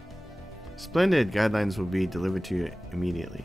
Splendid. Guidelines will be delivered to you immediately.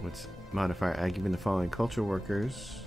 What's modifier? Given the following culture workers.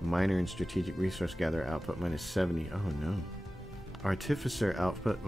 Minor and strategic resource gather output minus 70. Oh no. Artificer output.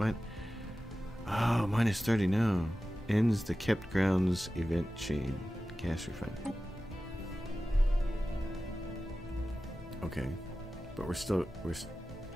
Oh, minus 30. No. Ends the kept grounds event chain. Gas refinery. Okay. But we're still. We're. s-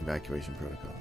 Evacuation protocols.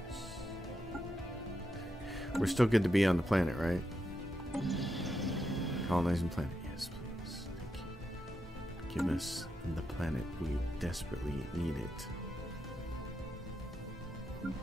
We're still good to be on the planet, right? Colonizing planet. Yes, please. Thank you. Give us the planet. We desperately need it.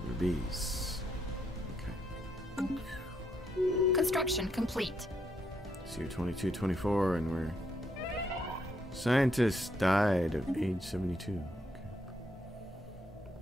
Rubies. Okay. Construction complete. So you're 22, 24, and we're. Scientist died of age 72.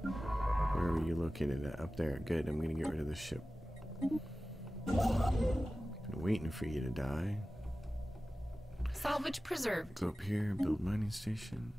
Okay. Where were you located at? Up there. Good. I'm gonna get rid of this ship. Been waiting for you to die. Salvage preserved. Go up here, build mining station.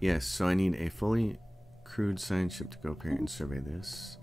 Yes, so I need a fully crewed science ship to go up here and survey this.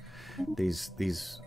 These these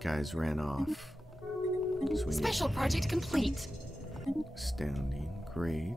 guys ran off. So need Special project complete. astounding. Great.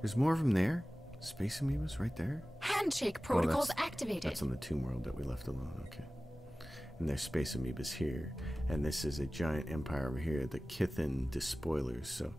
There's more of them there. Space amoebas right there. Handshake Oh, protocols that's- activated. That's on the tomb world that we left alone. Okay. And there's space amoebas here, and this is a giant empire over here, the Kithen Despoilers. So,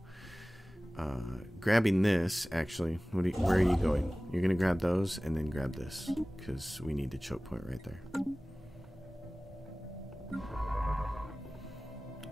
uh, grabbing this, actually, what you, where are you going? You're gonna grab those and then grab this, because we need the choke point right there.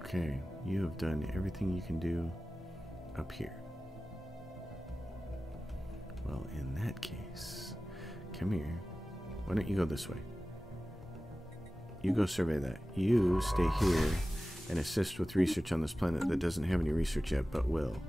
Okay, you have done everything you can do up here. Well, in that case, come here. Why don't you go this way? You go survey that. You stay here and assist with research on this planet that doesn't have any research yet, but will.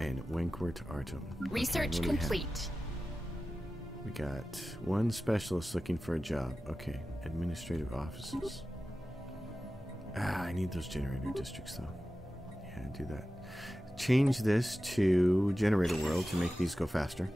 And Wankwort Artem. Research What do we complete. We got one specialist looking for a job. Okay, administrative offices. Ah, I need those generator districts though. Yeah, do that. Change this to generator world to make these go faster.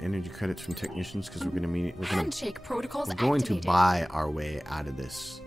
And energy credits from technicians because we're gonna meet. We're gonna Handshake protocols we're going to buy our way out of this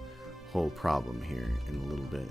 whole problem here in a little bit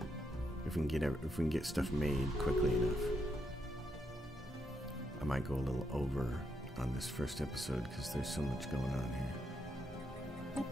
if we can get if we can get stuff made quickly enough. I might go a little over on this first episode because there's so much going on here.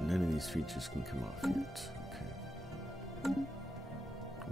None of these features can come off yet. Okay.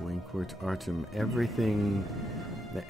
Wankwort Artem, everything.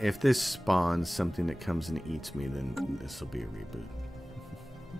If this spawns something that comes and eats me, then this will be a reboot.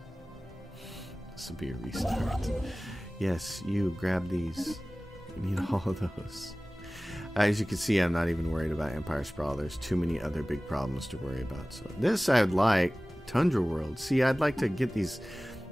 This will be a restart. Yes, you grab these. You need all of those. As you can see, I'm not even worried about Empire Sprawl. There's too many other big problems to worry about. So this I would like. Tundra World. See, I'd like to get these.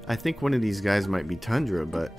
I think one of these guys might be Tundra, but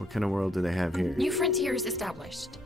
what kind of world do they have here? New frontiers established.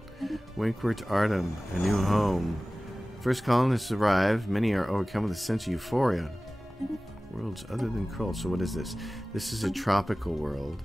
Winkwort Artem, a new home. First colonists arrive. Many are overcome with a sense of euphoria. Worlds other than Krull. So what is this? This is a tropical world.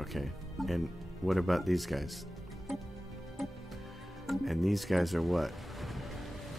Okay. And what about these guys? And these guys are what?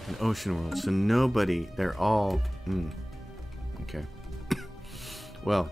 An ocean world. So nobody. They're all. Mm, okay. well,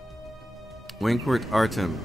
Winkwort Artem.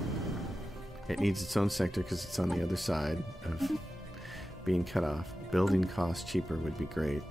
It needs its own sector because it's on the other side of being cut off. Building costs cheaper would be great.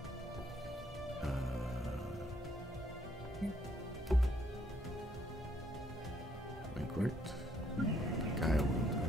Uh.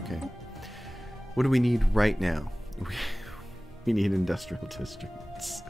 Okay. What do we need right now? We need industrial districts.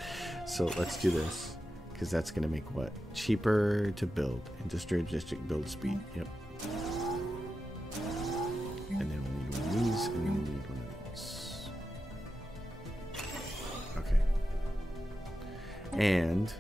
So let's do this. Because that's going to make what? Cheaper to build. Industrial district build speed. Yep. And then we need one of these, and then we need one of these. Okay. And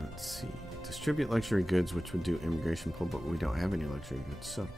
let's see. distribute luxury goods, which would do immigration pull, but we don't have any luxury goods. So,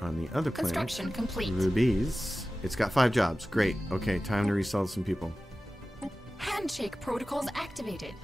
on the other planet, Construction complete. rubies. It's got five jobs. Great. Okay, time to resell some people. Handshake protocols activated.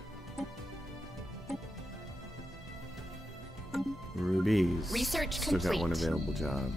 Rubies. Research Still got one available job.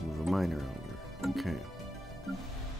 Move a miner over. Okay.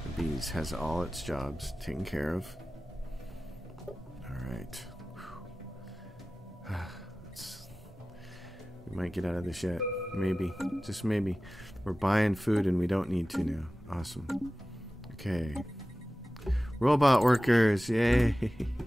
Rubies has all its jobs taken care of. Alright. We might get out of this yet. Maybe. Just maybe. We're buying food and we don't need to now. Awesome. Okay. Robot workers. Yay.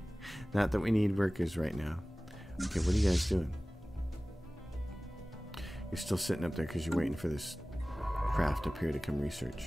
Not that we need workers right now. Okay, what are you guys doing? You're still sitting up there because you're waiting for this craft up here to come research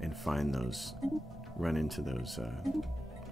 and find those, run into those uh,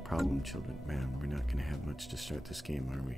problem children. Man, we're not going to have much to start this game, are we?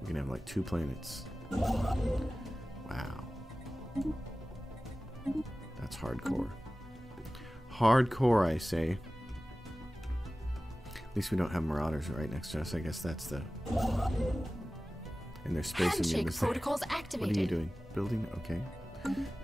We're going to have like two planets. Wow. That's hardcore. Hardcore, I say. At least we don't have marauders right next to us. I guess that's the. And there's space in Handshake there. protocols What are you doing? Building? Okay.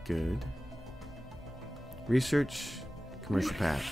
Good. Research. Commercial pact.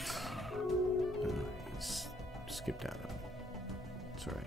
Oh, uh, he's skipped out on. It's alright.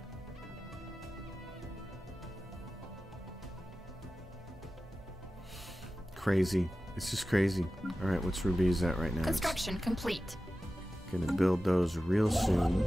Crazy. It's just crazy. Alright, what's Ruby's at right now? It's Construction complete. gonna build those real soon.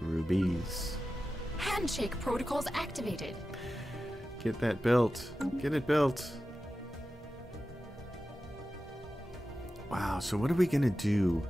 Rubies. Handshake protocols activated. Get that built. Get it built. Wow, so what are we going to do?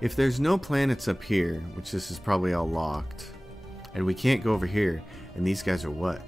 If there's no planets up here, which this is probably all locked, and we can't go over here, and these guys are what?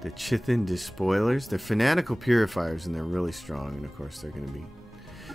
The Chithin Despoilers? They're fanatical purifiers, and they're really strong, and of course they're going to be.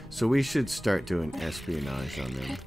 So we should start doing espionage on them.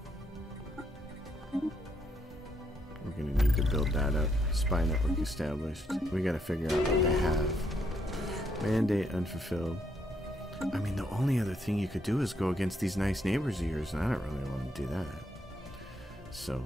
We're gonna need to build that up. Spy network established. We gotta figure out what they have. Mandate unfulfilled. I mean, the only other thing you could do is go against these nice neighbors of yours, and I don't really want to do that. So.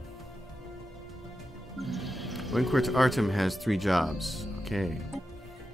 Winkwort Artem has three jobs. Okay.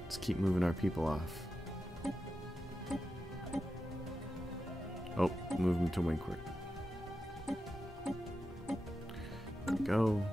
Let's keep moving our people off. Oh, move him to Winkwort. Go.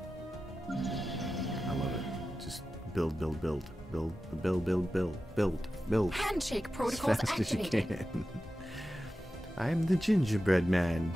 I love it. Just build, build, build. Build, build, build, build, build, build. Handshake protocols as fast activated. as you can. I'm the gingerbread man.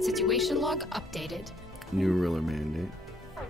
Situation log updated. New ruler mandate.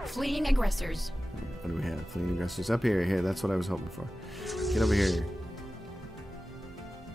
Fleeing aggressors. What do we have? Fleeing aggressors. Up here, here, that's what I was hoping for. Get over here.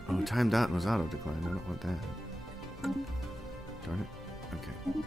Oh, time dot was auto decline. I don't want that. Darn it. Okay.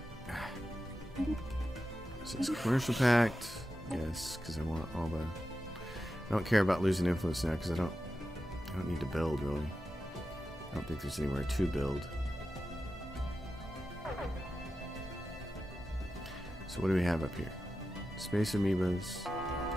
Is this commercial pact? Yes, because I want all the. I don't care about losing influence now because I don't. I don't need to build really. I don't think there's anywhere to build. So what do we have up here? Space amoebas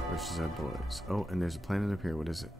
versus our boys. Oh, and there's a planet up here. What is it?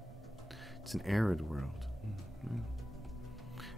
It's an arid world.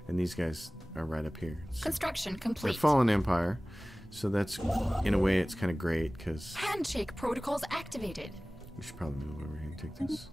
And these guys are right up here. So Construction they're complete. fallen empire. So that's in a way it's kind of great because Handshake protocols activated. we should probably move over here and take this.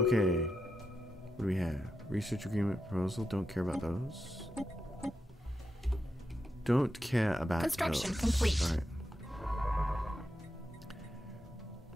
Okay. What do we have? Research agreement proposal. Don't care about those. Don't care about Construction those. complete. All right.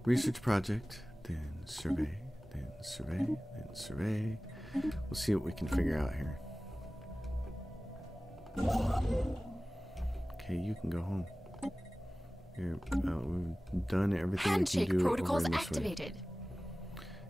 Research project, then survey, then survey, then survey. We'll see what we can figure out here. Okay, you can go home. Here, uh, we've done everything Handshake we can do protocols over this way. activated.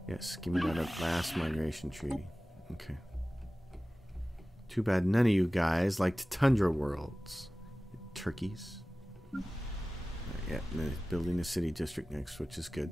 Yes, give me that last migration treaty. Okay. Too bad none of you guys liked tundra worlds. Turkeys. Uh, yeah, building a city district next, which is good.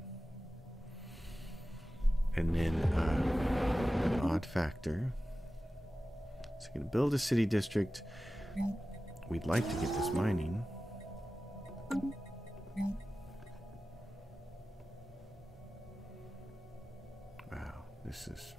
And then uh, odd factor. So we're gonna build a city district. We'd like to get this mining. Wow, this is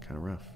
kind of rough.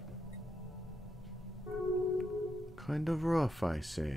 Kind of rough, I say.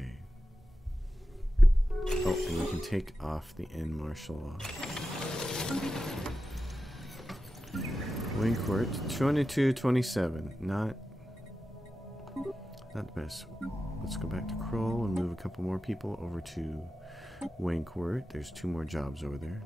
Oh, and we can take off the end martial law. Winkwort, 2227. Not not the best. Let's go back to Kroll and move a couple more people over to Winkwort. There's two more jobs over there.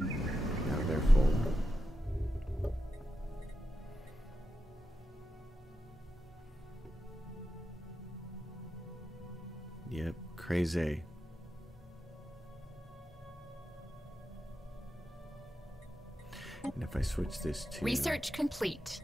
Now they're full. Yep, crazy. If I switch this to Research complete.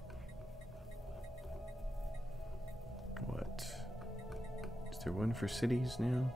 what? Is there one for cities now?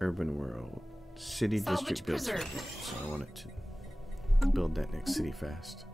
Urban World. City Salvage District preserved. So I want it to build that next city fast.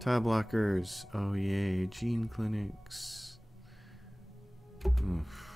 Tile blockers. Oh yay, gene clinics. Oof.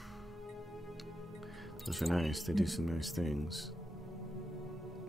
Those are nice. They do some nice things.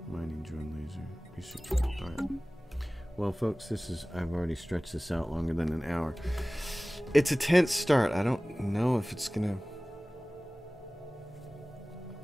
Mining drone laser. Research. Alright. Well, folks, this is. I've already stretched this out longer than an hour. It's a tense start. I don't know if it's gonna.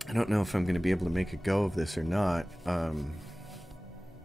I don't know if I'm gonna be able to make a go of this or not. Um,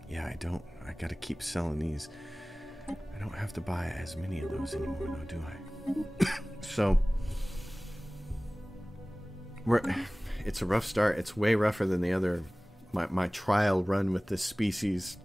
yeah, I don't. I gotta keep selling these. I don't have to buy as many of those anymore, though, do I? so we're. It's a rough start. It's way rougher than the other. My my trial run with this species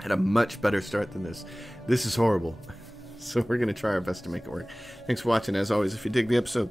had a much better start than this. This is horrible. So we're gonna try our best to make it work. Thanks for watching. As always, if you dig the episode,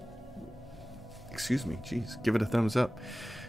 excuse me, jeez, give it a thumbs up.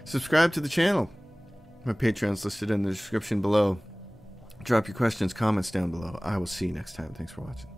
Subscribe to the channel. My Patreon's listed in the description below. Drop your questions, comments down below. I will see you next time. Thanks for watching.